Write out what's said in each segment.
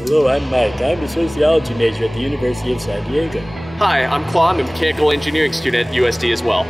Hello, I'm Mike. I'm a sociology major at the University of San Diego. Hi, I'm Kwam, a mechanical engineering student at USD as well.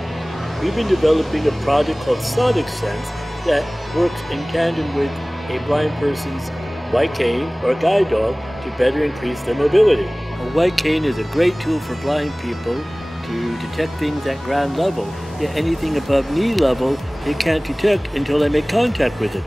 We've been developing a product called Sonic Sense that works in tandem with a blind person's white cane or guide dog to better increase their mobility. A white cane is a great tool for blind people to detect things at ground level. Yet anything above knee level, they can't detect until they make contact with it.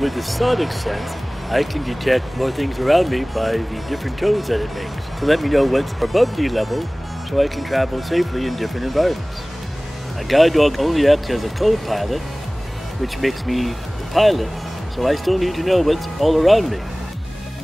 With the Sonic Sense, I can detect more things around me by the different tones that it makes to let me know what's above knee level so I can travel safely in different environments. A guide dog only acts as a co-pilot, which makes me the pilot, so I still need to know what's all around me.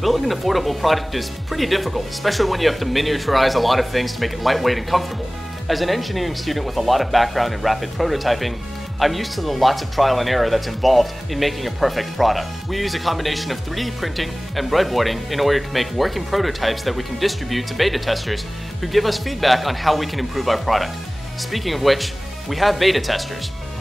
Building an affordable product is pretty difficult, especially when you have to miniaturize a lot of things to make it lightweight and comfortable. As an engineering student with a lot of background in rapid prototyping, I'm used to the lots of trial and error that's involved in making a perfect product. We use a combination of 3D printing and breadboarding in order to make working prototypes that we can distribute to beta testers who give us feedback on how we can improve our product. Speaking of which, we have beta testers.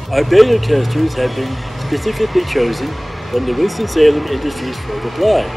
Our beta testers have been specifically chosen from the Winston-Salem Industries for the Blind,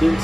since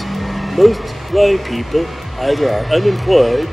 most blind people either are unemployed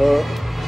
or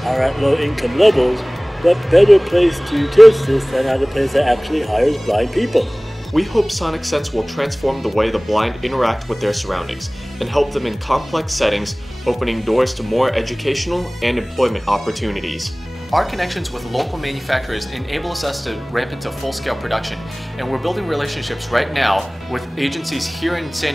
are at low income levels what better place to test this than at a place that actually hires blind people? We hope Sonic Sense will transform the way the blind interact with their surroundings and help them in complex settings, opening doors to more educational and employment opportunities. Our connections with local manufacturers enables us to ramp into full-scale production, and we're building relationships right now with agencies here in San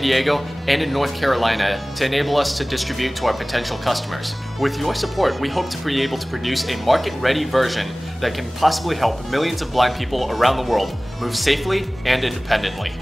Diego and in North Carolina to enable us to distribute to our potential customers. With your support, we hope to be able to produce a market-ready version that can possibly help millions of blind people around the world move safely and independently.